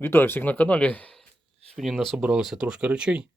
Вітаю всіх на каналі. Сьогодні насобиралося трошки речей.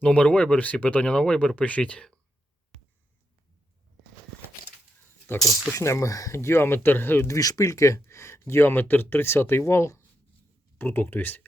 Номер Viber, всі питання на Viber пишіть. Так, розпочнемо. Діаметр е, дві шпильки, діаметр 30 вал, пруток, то есть.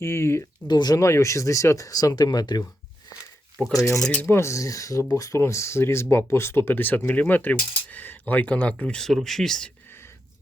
І довжина його 60 см. По краям різьба з обох сторон різьба по 150 мм. Гайка на ключ 46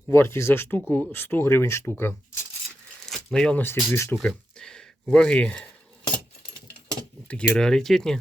Вартість за штуку 100 гривень штука. Наявності 2 штуки. Ваги такі раритетні.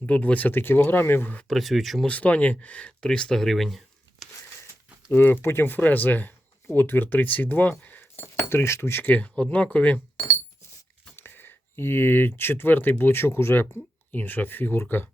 До 20 кг в працюючому стані 300 гривень. Е, Потім фрези отвір 32, 3 штучки однакові. І четвертий блочок уже інша фігурка.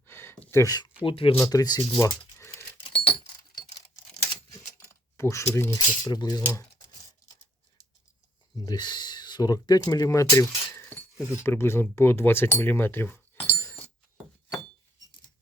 Теж отвір на 32 по ширині зараз приблизно десь 45 мм. І тут приблизно по 20 мм.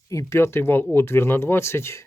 І п'ятий вал отвір на 20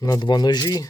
на два ножі.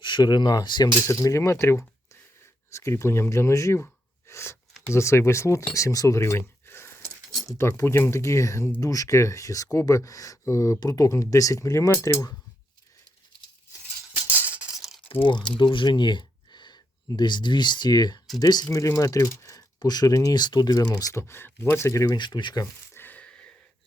Ширина 70 мм. З кріпленням для ножів. За цей весь лот 700 гривень. Так, потім такі дужки чи скоби. Е, Пруток 10 мм по довжині десь 210 мм, по ширині 190 20 гривень штучка.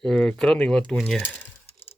Е, Крани латунні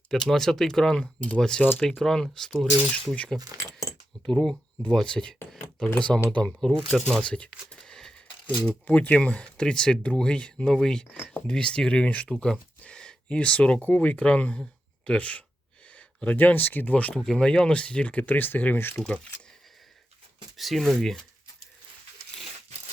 15 кран, 20 кран 100 гривень штучка. От ру 20. Так же само там ру 15. Е, Потім 32 новий 200 гривень штука. І 40 кран теж Радянські два штуки в наявності, тільки 300 гривень штука. Всі нові.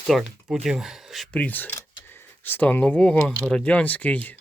Так, потім шприц стан нового, радянський,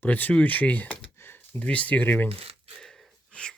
працюючий 200 гривень.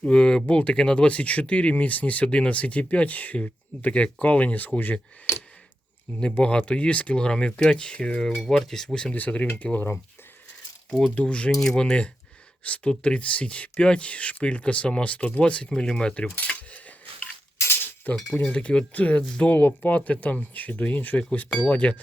Е, Болтики на 24, міцність 11,5, е, таке калені схожі. Небагато є, кілограмів 5, е, вартість 80 гривень кілограм. По довжині вони 135, шпилька сама 120 мм. Так, потім такі от е, до лопати там чи до іншого якогось приладдя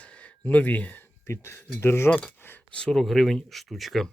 нові під держак 40 гривень штучка.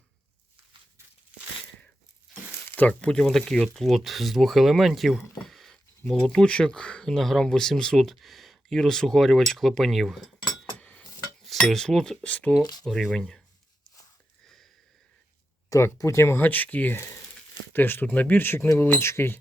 Так, потім отакий от лот з двох елементів. Молоточок на грам 800 і розсухарювач клапанів. Цей слот 100 гривень. Так, потім гачки. Теж тут набірчик невеличкий.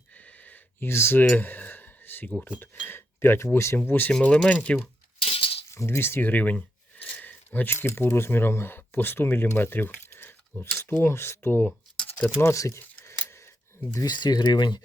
Із е, скільки тут 5, 8, 8 елементів 200 гривень. Гачки по розмірам по 100 мм. От 100, 115, 200 гривень.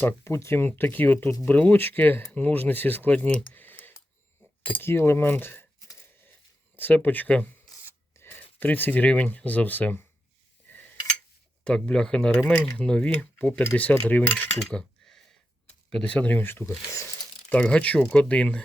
Так, потім такі от тут брелочки, ножниці складні. Такий елемент. Цепочка 30 гривень за все. Так, бляхи на ремень нові по 50 гривень штука. 50 гривень штука. Так, гачок один.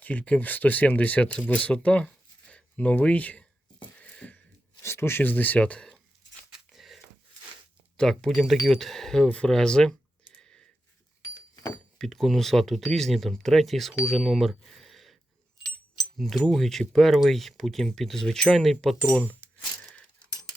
Тільки 170 висота. Новий 160. Так, потім такі от е, фрези. Під конуса тут різні, там третій схожий номер. Другий чи перший, потім під звичайний патрон.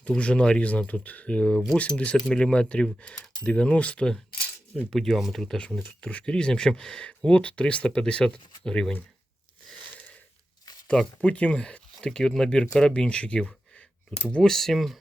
Довжина різна тут е, 80 мм, 90 ну і по діаметру теж вони тут трошки різні. В общем, лот 350 гривень. Так, потім такий от набір карабінчиків. Тут 8,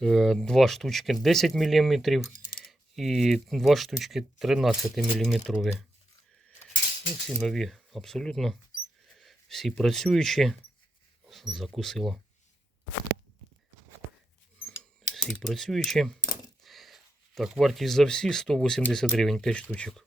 2 штучки 10 мм і 2 штучки 13 мм. Ну, ці нові абсолютно всі працюючі. Закусило. Всі працюючі. Так, вартість за всі 180 гривень 5 штучок.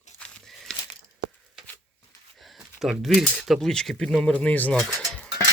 Так, дві таблички під номерний знак.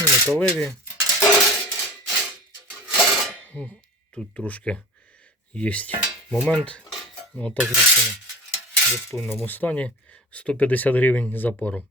Ну, Металеві. Ну, Тут трошки є момент. Ну, а так в достойному стані. 150 гривень за пару.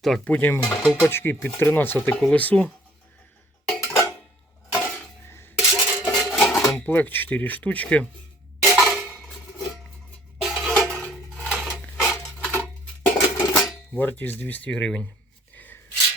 Так, потім ковпачки під 13 колесо. комплект 4 штучки. Вартість 200 гривень.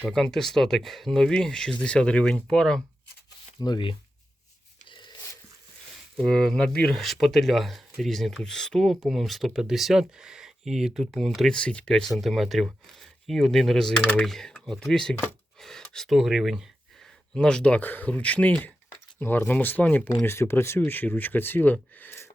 Так, антистатик нові, 60 гривень пара, нові. Е, набір шпателя різні тут 100, по-моєму, 150 і тут, по-моєму, 35 см. І один резиновий отвісик 100 гривень. Наждак ручний в гарному стані, повністю працюючий, ручка ціла,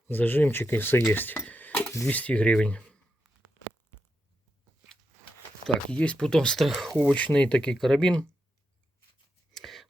зажимчики, все є. 200 гривень. Так, є потім страховочний такий карабін.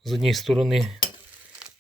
З однієї сторони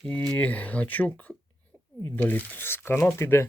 і гачок, і далі канат іде.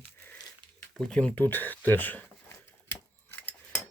Потім тут теж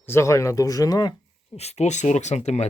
загальна довжина 140 см.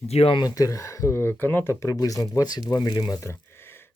Діаметр е, каната приблизно 22 мм.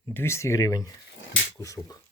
200 гривень тут кусок.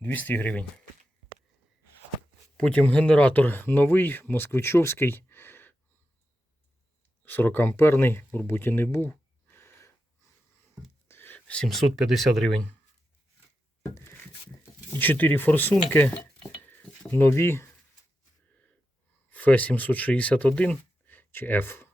200 гривень. Потім генератор новий, москвичовський. 40 амперний, в роботі не був. 750 гривень. І 4 форсунки нові. Ф761 чи F.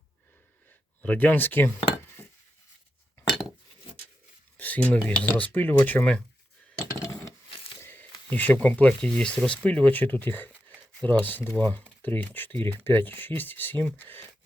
Радянські. Всі нові з розпилювачами. І ще в комплекті є розпилювачі. Тут їх раз, два, три, чотири, п'ять, шість, сім,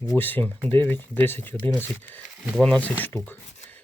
вісім, дев'ять, десять, одинадцять, дванадцять штук.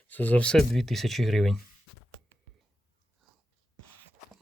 Це за все 2000 гривень.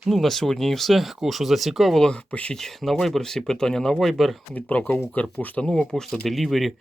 Ну, на сьогодні і все. Кого що зацікавило, пишіть на Viber, всі питання на Viber. Відправка Укрпошта, нова пошта, делівері,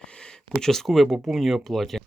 по частковій або повній оплаті.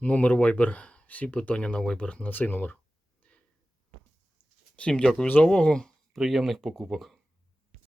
Номер Viber. Всі питання на Viber, на цей номер. Всім дякую за увагу. Приємних покупок.